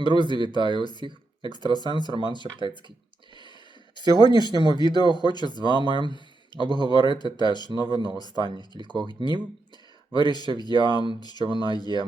Друзі, вітаю усіх! Екстрасенс Роман Шептицький. В сьогоднішньому відео хочу з вами обговорити теж новину останніх кількох днів. Вирішив я, що вона є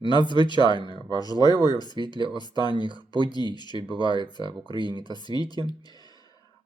надзвичайно важливою в світлі останніх подій, що відбуваються в Україні та світі.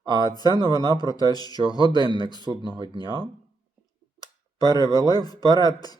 А це новина про те, що годинник судного дня перевели вперед.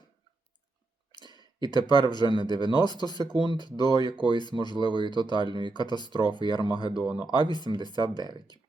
І тепер вже не 90 секунд до якоїсь можливої тотальної катастрофи і Армагеддону, а 89.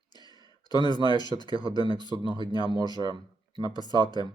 Хто не знає, що таке годинник судного дня, може написати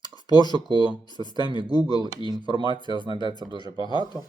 в пошуку в системі Google, і інформація знайдеться дуже багато.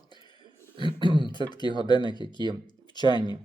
Це такий годинник, який вчені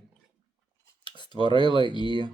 створили і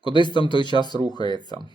кудись там той час рухається.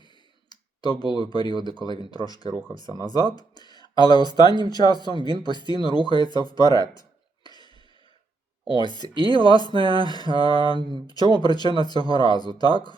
То були періоди, коли він трошки рухався назад. Але останнім часом він постійно рухається вперед. Ось. І, власне, е, в чому причина цього разу? Так?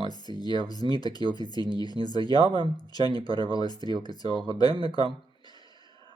Ось є в ЗМІ такі офіційні їхні заяви. Вчені перевели стрілки цього годинника.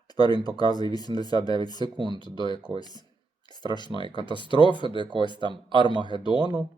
Тепер він показує 89 секунд до якоїсь страшної катастрофи, до якогось там Армагеддону.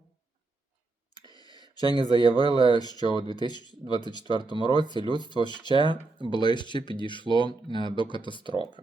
Вчені заявили, що у 2024 році людство ще ближче підійшло е, до катастрофи.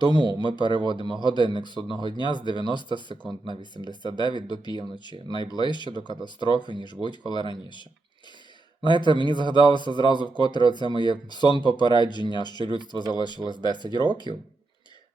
Тому ми переводимо годинник судного дня з 90 секунд на 89 до півночі, найближче до катастрофи, ніж будь-коли раніше. Знаєте, мені згадалося зразу вкотре оце моє сон попередження, що людство залишилось 10 років.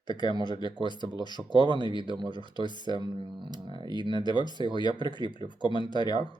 Таке, може, для когось це було шоковане відео, може хтось ем, і не дивився його, я прикріплю в коментарях.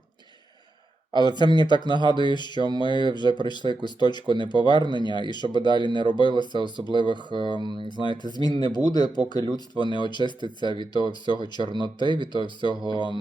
Але це мені так нагадує, що ми вже пройшли якусь точку неповернення, і щоб далі не робилося, особливих, ем, знаєте, змін не буде, поки людство не очиститься від того всього чорноти, від того всього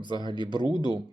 взагалі бруду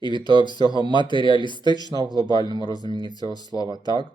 і від того всього матеріалістичного в глобальному розумінні цього слова, так?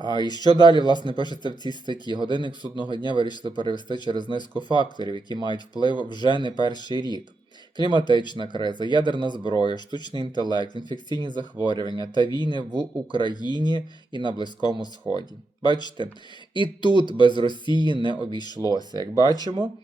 А, І що далі, власне, пишеться в цій статті? Годинник судного дня вирішили перевести через низку факторів, які мають вплив вже не перший рік. Кліматична криза, ядерна зброя, штучний інтелект, інфекційні захворювання та війни в Україні і на Близькому Сході. Бачите? І тут без Росії не обійшлося, як бачимо.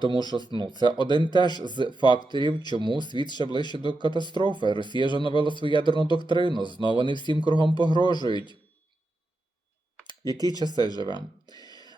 Тому що ну, це один теж з факторів, чому світ ще ближче до катастрофи. Росія ж оновила свою ядерну доктрину, знову вони всім кругом погрожують які часи живемо.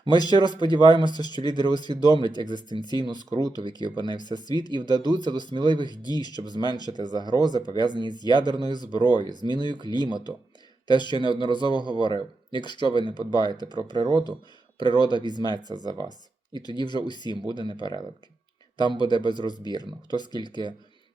Ми щиро сподіваємося, що лідери усвідомлять екзистенційну скруту, в якій опинився світ, і вдадуться до сміливих дій, щоб зменшити загрози, пов'язані з ядерною зброєю, зміною клімату. Те, що я неодноразово говорив: якщо ви не подбаєте про природу, природа візьметься за вас. І тоді вже усім буде непереливки. Там буде безрозбірно, хто скільки,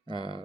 е,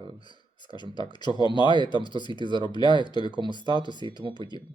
скажімо так, чого має, там хто скільки заробляє, хто в якому статусі і тому подібне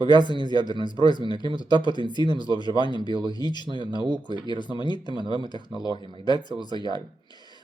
пов'язані з ядерною зброєю, зміною клімату та потенційним зловживанням біологічною наукою і різноманітними новими технологіями. Йдеться у заяві.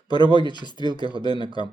Переводячи стрілки годинника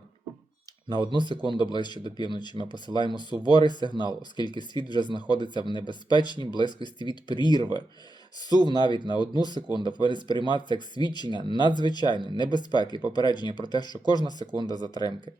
на одну секунду ближче до півночі, ми посилаємо суворий сигнал, оскільки світ вже знаходиться в небезпечній близькості від прірви. Сув навіть на одну секунду повинен сприйматися як свідчення надзвичайної небезпеки і попередження про те, що кожна секунда затримки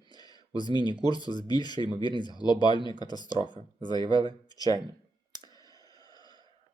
у зміні курсу збільшує ймовірність глобальної катастрофи, заявили вчені.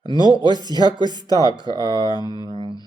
Ну, ось якось так. Ем...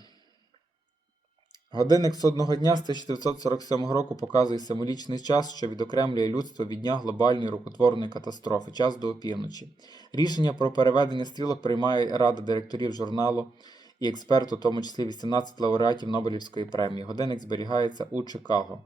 Годинник судного дня з 1947 року показує символічний час, що відокремлює людство від дня глобальної рукотворної катастрофи, час до опівночі. Рішення про переведення стрілок приймає Рада директорів журналу і експерт, у тому числі 18 лауреатів Нобелівської премії. Годинник зберігається у Чикаго.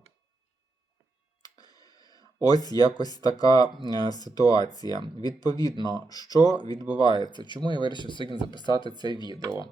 Ось якось така е, ситуація. Відповідно, що відбувається? Чому я вирішив сьогодні записати це відео?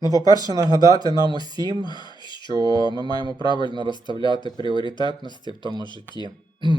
Ну, по-перше, нагадати нам усім, що ми маємо правильно розставляти пріоритетності в тому житті.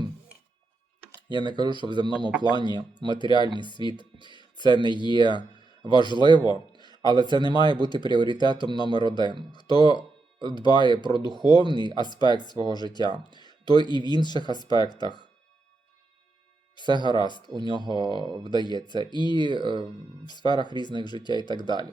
Я не кажу, що в земному плані матеріальний світ це не є важливо, але це не має бути пріоритетом номер один. Хто дбає про духовний аспект свого життя? То і в інших аспектах все гаразд у нього вдається, і е, в сферах різних життя, і так далі.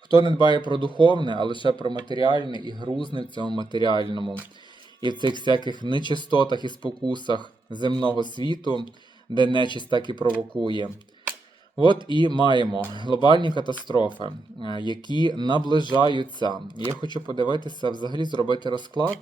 Хто не дбає про духовне, а лише про матеріальне і грузне в цьому матеріальному, і в цих всяких нечистотах і спокусах земного світу, де нечисть так і провокує. От і маємо глобальні катастрофи, е, які наближаються. Я хочу подивитися, взагалі зробити розклад.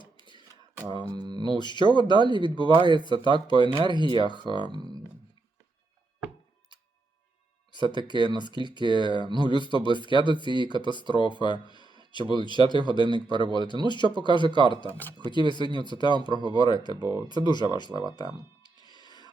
Ем, Ну, що далі відбувається так по енергіях? Ем, Все-таки наскільки ну, людство близьке до цієї катастрофи, чи будуть ще той годинник переводити? Ну, що покаже карта? Хотів я сьогодні цю тему проговорити, бо це дуже важлива тема.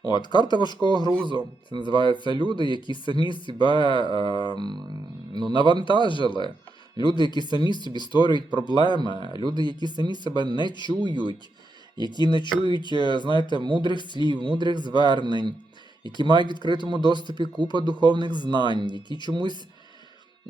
От, карта важкого грузу. Це називаються люди, які самі себе ем, ну, навантажили. Люди, які самі собі створюють проблеми, люди, які самі себе не чують, які не чують, е, знаєте, мудрих слів, мудрих звернень, які мають в відкритому доступі купа духовних знань, які чомусь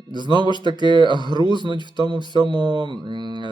знову ж таки грузнуть в тому всьому,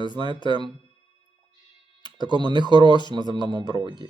знаєте, такому нехорошому земному броді.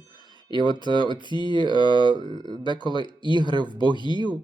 І от е, оці е, деколи ігри в богів.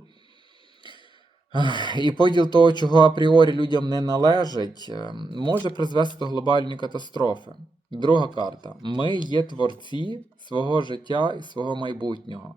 І поділ того, чого апріорі людям не належить, е, може призвести до глобальної катастрофи. Друга карта. Ми є творці свого життя і свого майбутнього.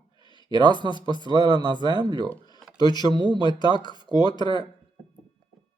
І раз нас поселили на землю, то чому ми так вкотре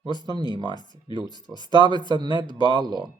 в основній масі людство ставиться недбало?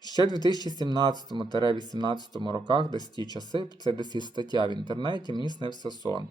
Ще в 2017-18 роках, десь ті часи, це десь і стаття в інтернеті, мені снився сон,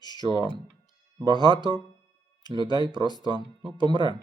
що багато людей просто ну, помре.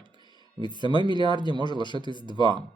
Від 7 мільярдів може лишитись 2,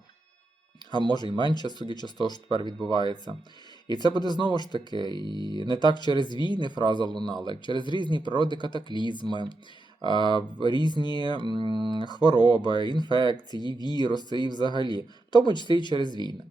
а може й менше, судячи з того, що тепер відбувається. І це буде знову ж таки і не так через війни фраза лунала, як через різні природи катаклізми, різні хвороби, інфекції, віруси і взагалі, в тому числі і через війни.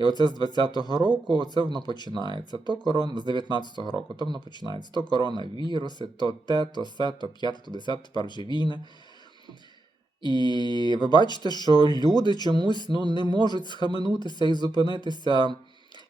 І оце з 20-го року це воно починається. То корон з 19-го року, то воно починається. То коронавіруси, то те, то се, то п'яте, то десяте, тепер вже війни. І ви бачите, що люди чомусь ну, не можуть схаменутися і зупинитися,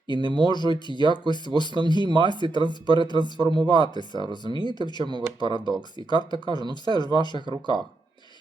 і не можуть якось в основній масі транс- перетрансформуватися. Розумієте, в чому от парадокс? І карта каже: ну все ж в ваших руках.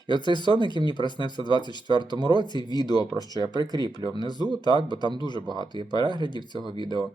І оцей сон, який мені приснився в 24-му році, відео, про що я прикріплю внизу, так, бо там дуже багато є переглядів цього відео.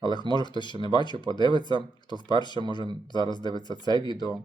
Але може хтось ще не бачив, подивиться, хто вперше може зараз дивиться це відео.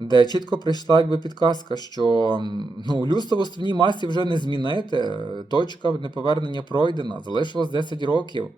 Де чітко прийшла якби підказка, що ну, людство в основній масі вже не змінити. Точка неповернення пройдена, залишилось 10 років.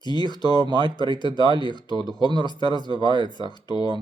Ті, хто мають перейти далі, хто духовно росте, розвивається, хто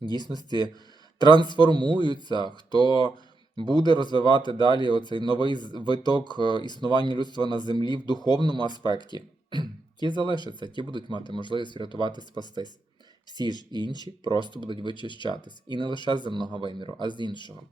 в дійсності трансформуються, хто буде розвивати далі оцей новий виток е, існування людства на землі в духовному аспекті, ті залишаться, ті будуть мати можливість врятувати, спастись. Всі ж інші просто будуть вичищатись. І не лише з земного виміру, а з іншого.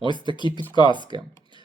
Ось такі підказки.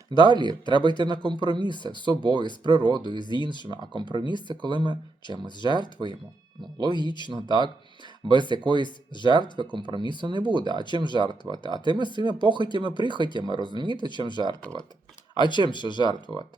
Далі треба йти на компроміси з собою, з природою, з іншими. А компроміс це коли ми чимось жертвуємо. Ну, логічно, так? Без якоїсь жертви компромісу не буде. А чим жертвувати? А тими своїми похотями, прихотями, розумієте, чим жертвувати? А чим ще жертвувати?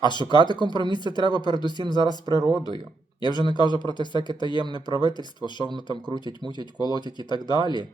А шукати компроміси треба передусім зараз з природою. Я вже не кажу про те всяке таємне правительство, що воно там крутять, мутять, колотять і так далі.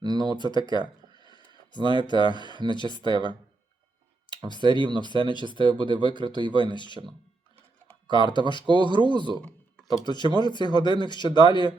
Ну, це таке, знаєте, нечестиве. Все рівно, все нечестиве буде викрито і винищено. Карта важкого грузу. Тобто, чи може цей годинник ще далі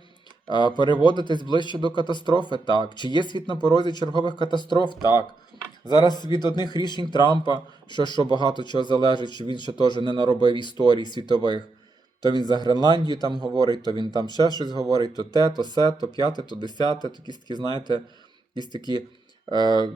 е, переводитись ближче до катастрофи? Так. Чи є світ на порозі чергових катастроф? Так. Зараз від одних рішень Трампа, що, що багато чого залежить, що він ще теж не наробив історій світових. То він за Гренландію там говорить, то він там ще щось говорить, то те, то се, то п'яте, то десяте, то якісь такі, знаєте, якісь такі е,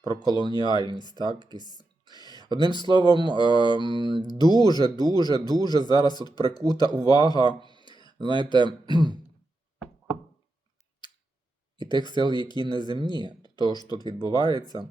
про колоніальність, так? Якісь. Одним словом, ем, дуже, зараз от прикута увага, знаєте, і тих сил, які неземні, до того, що тут відбувається.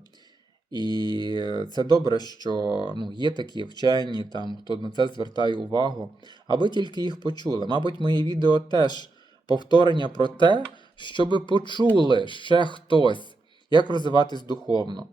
І це добре, що ну, є такі вчені, там, хто на це звертає увагу, аби тільки їх почули. Мабуть, мої відео теж повторення про те, щоби почули ще хтось, як розвиватись духовно.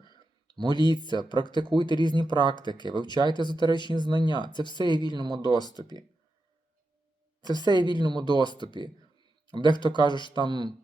Моліться, практикуйте різні практики, вивчайте езотеричні знання. Це все є вільному доступі. Це все є вільному доступі. Дехто каже, що там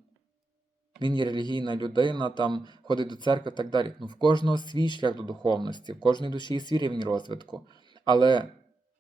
він є релігійна людина, там ходить до церкви і так далі. Ну, в кожного свій шлях до духовності, в кожної душі є свій рівень розвитку. Але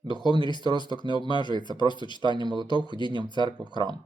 духовний ріст розвиток не обмежується просто читанням молитов, ходінням в церкву в храм.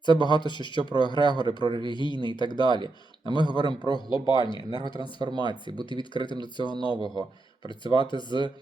Це багато що, що про егрегори, про релігійне і так далі. А ми говоримо про глобальні енерготрансформації, бути відкритим до цього нового, працювати з е,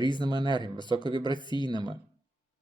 різними енергіями, високовібраційними.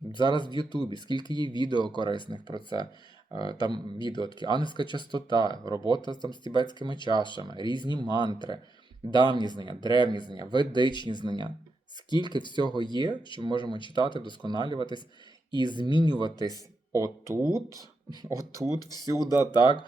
Зараз в Ютубі скільки є відео корисних про це. Е, Там відео такі ангельська частота, робота там, з тібетськими чашами, різні мантри, давні знання, древні знання, ведичні знання. Скільки всього є, що ми можемо читати, вдосконалюватись і змінюватись отут, отут, всюди, так,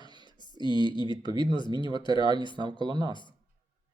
і, і відповідно змінювати реальність навколо нас.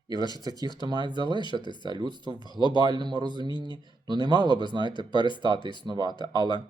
І лише це ті, хто мають залишитися. Людство в глобальному розумінні ну не мало би, знаєте, перестати існувати, але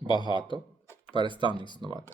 багато перестане існувати.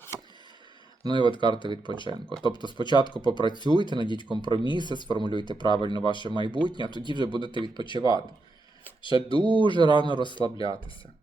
Ну і от карта відпочинку. Тобто спочатку попрацюйте, надіть компроміси, сформулюйте правильно ваше майбутнє, а тоді вже будете відпочивати. Ще дуже рано розслаблятися.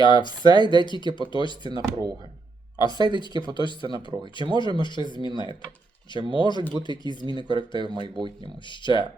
А все йде тільки по точці напруги. А все йде тільки по точці напруги. Чи можемо щось змінити? Чи можуть бути якісь зміни корективи в майбутньому? Ще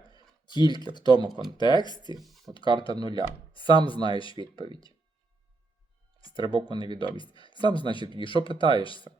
тільки в тому контексті, от карта нуля, сам знаєш відповідь. Стрибок у невідомість. Сам знаєш відповідь, що питаєшся?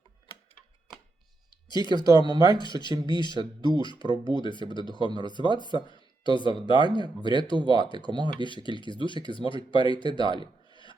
Тільки в тому моменті, що чим більше душ пробудеться і буде духовно розвиватися, то завдання врятувати якомога більша кількість душ, які зможуть перейти далі.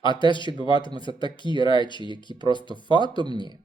А те, що відбуватимуться такі речі, які просто фатомні,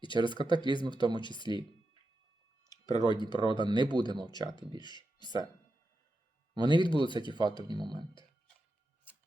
і через катаклізми в тому числі, природі природа не буде мовчати більше. Все. Вони відбудуться ті фатомні моменти.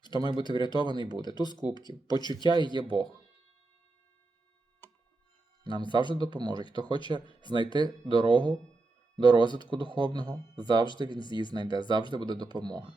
Хто має бути врятований буде. Туз кубків. Почуття і є Бог. Нам завжди допоможуть. Хто хоче знайти дорогу до розвитку духовного, завжди він її знайде, завжди буде допомога.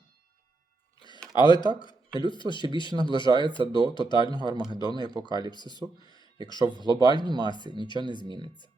Але так, людство ще більше наближається до тотального армагеддону і апокаліпсису, якщо в глобальній масі нічого не зміниться.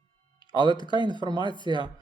Але така інформація,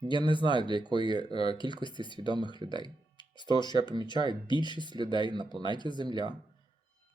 я не знаю для якої е, кількості свідомих людей. З того, що я помічаю, більшість людей на планеті Земля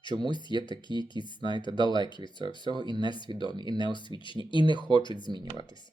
чомусь є такі, якісь, знаєте, далекі від цього всього, і несвідомі, і неосвічені, і не хочуть змінюватися.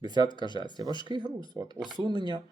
Десятка жезлів. Важкий груз. От, усунення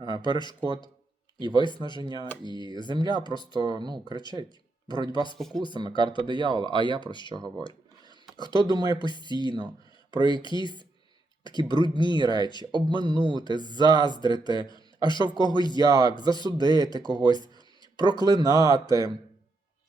е, перешкод, і виснаження, і земля просто ну, кричить. Боротьба з спокусами, карта диявола. А я про що говорю? Хто думає постійно про якісь такі брудні речі, обманути, заздрити, а що в кого як, засудити когось, проклинати.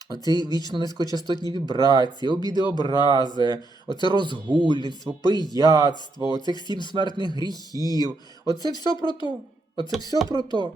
Оці вічно низькочастотні вібрації, обіди образи, оце розгульництво, пияцтво, оцих сім смертних гріхів. Оце все про то. Оце все про то.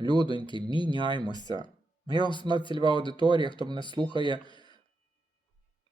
Людоньки, міняймося. Моя основна цільова аудиторія, хто мене слухає,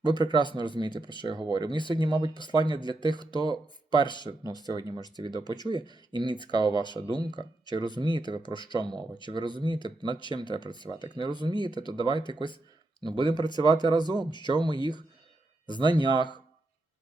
ви прекрасно розумієте, про що я говорю. Мені сьогодні, мабуть, послання для тих, хто вперше ну, сьогодні, може, це відео почує, і мені цікава ваша думка. Чи розумієте ви, про що мова? Чи ви розумієте, над чим треба працювати? Як не розумієте, то давайте якось ну, будемо працювати разом, що в моїх знаннях,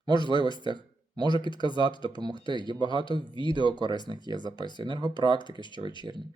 можливостях може підказати, допомогти. Є багато відео корисних, які я записую, енергопрактики щовечірні.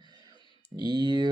І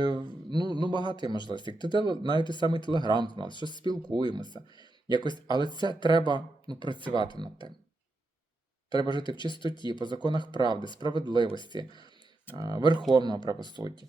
ну, ну багато є можливостей. Ти навіть той самий телеграм-канал, щось спілкуємося. Якось, але це треба ну, працювати над тим. Треба жити в чистоті, по законах правди, справедливості, верховного правосуддя.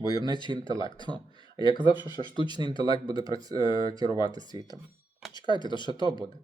Войовничий інтелект. А я казав, що ще штучний інтелект буде е, керувати світом. Чекайте, то що то буде?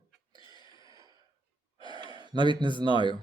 Навіть не знаю,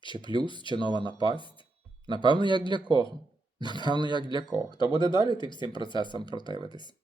чи плюс, чи нова напасть. Напевно, як для кого? Напевно, як для кого. Хто буде далі тим всім процесам противитись?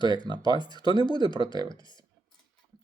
То як напасть, хто не буде противитись?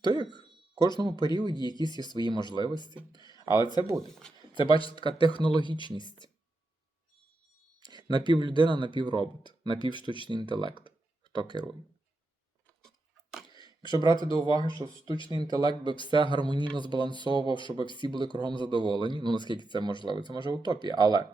То як в кожному періоді якісь є свої можливості. Але це буде. Це, бачите, така технологічність. Напівлюдина, напівробот, напівштучний інтелект. Хто керує? Якщо брати до уваги, що штучний інтелект би все гармонійно збалансовував, щоб всі були кругом задоволені, ну наскільки це можливо, це може утопія, але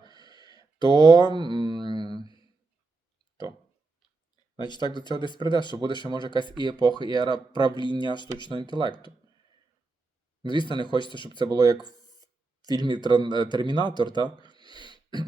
то. То. Значить, так до цього десь прийде, що буде ще може якась і епоха, і ера правління штучного інтелекту. Звісно, не хочеться, щоб це було як в фільмі Термінатор, так?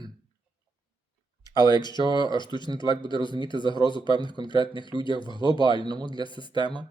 Але якщо штучний інтелект буде розуміти загрозу певних конкретних людях в глобальному для системи,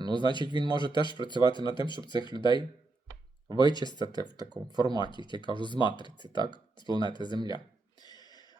ну, значить, він може теж працювати над тим, щоб цих людей вичистити в такому форматі, як я кажу, з матриці, так? З планети Земля.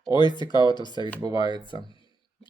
Ой, цікаво це все відбувається.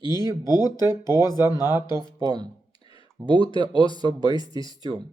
І бути поза натовпом, бути особистістю,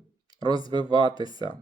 розвиватися.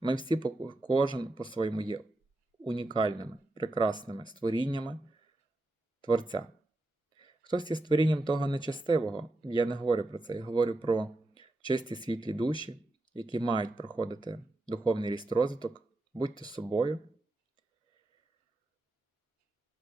Ми всі, кожен по-своєму є унікальними, прекрасними створіннями Творця. Хтось є створінням того нечестивого. Я не говорю про це, я говорю про чисті світлі душі, які мають проходити духовний ріст розвиток. Будьте собою.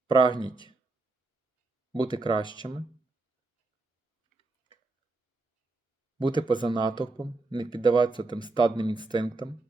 Прагніть бути кращими, бути поза натовпом, не піддаватися тим стадним інстинктам.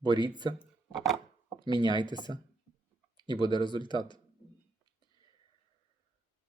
Боріться, міняйтеся, і буде результат.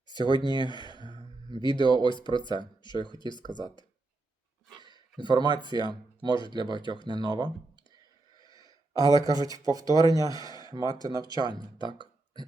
Сьогодні відео ось про це, що я хотів сказати. Інформація може для багатьох не нова, але кажуть, повторення мати навчання, так?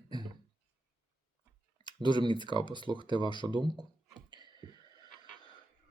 Дуже мені цікаво послухати вашу думку.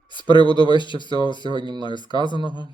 З приводу вище всього сьогодні мною сказаного.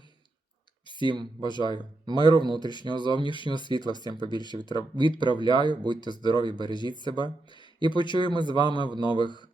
Всім бажаю миру, внутрішнього, зовнішнього світла, всім побільше відправляю. Будьте здорові, бережіть себе. І почуємо з вами в нових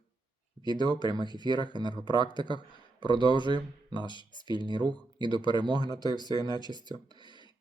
відео, прямих ефірах, енергопрактиках. Продовжуємо наш спільний рух і до перемоги над тою всією нечистю,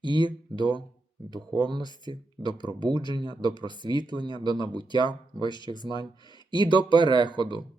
і до духовності, до пробудження, до просвітлення, до набуття вищих знань і до переходу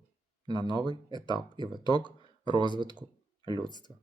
на новий етап і виток розвитку людства.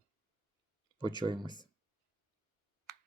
Почуємось.